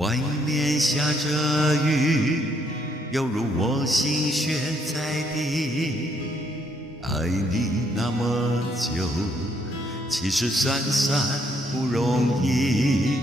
外面下着雨犹如我心血在滴。爱你那么久，其实算算不容易，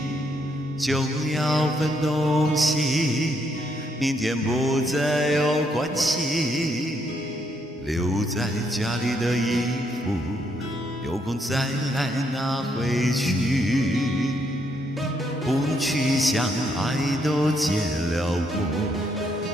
就要分东西，明天不再有关系。留在家里的衣服，有空再来拿回去。不去想，爱都结了果，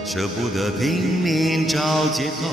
舍不得拼命找借口，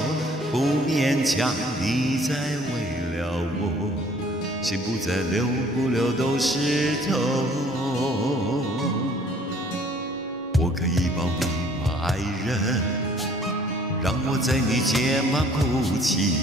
不勉强你再为了我，心不再流不流都是痛。我可以抱你吗，爱人？让我在你肩膀哭泣。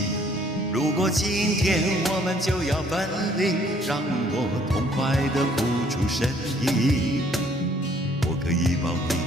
如果今天我们就要分离，让我痛快地哭出声音。我可以抱你，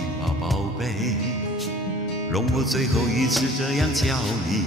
容我最后一次这样叫你，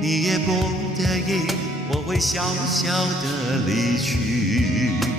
你也不得已，我会小小的离去。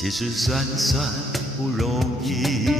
其实算算不容易，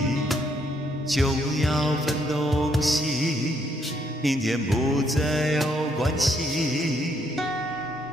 就要分东西，明天不再有关系。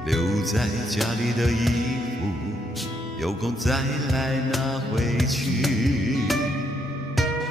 留在家里的衣服，有空再来拿回去。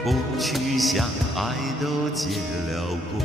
不去想，爱都结了果，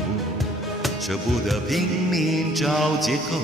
舍不得拼命找借口，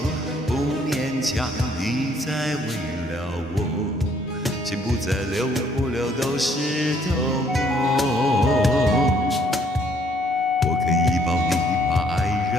不勉强你再为了我，心不再流不流都是痛。我可以抱你吗，爱人？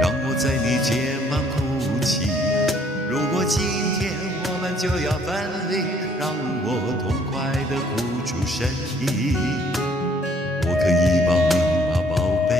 让我在你肩膀哭泣。如果今天我们就要分离，让我痛快的哭出声音。我可以抱你吗，宝贝？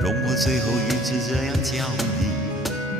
容我最后一次这样叫你，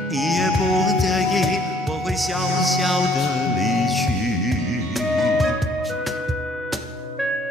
你也不得，会小小的离去。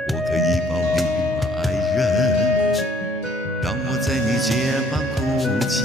我可以抱你吗，爱人？让我在你肩膀哭泣。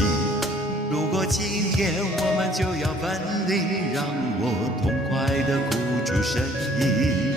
如果今天我们就要分离，让我痛快地哭出声音。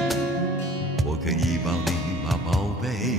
我可以抱你吗，宝贝？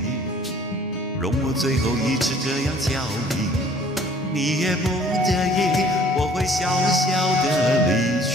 容我最后一次这样叫你，你也不得，小小的离去。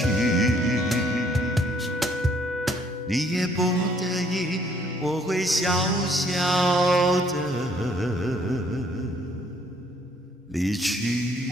你也不得已，我会小小的离去。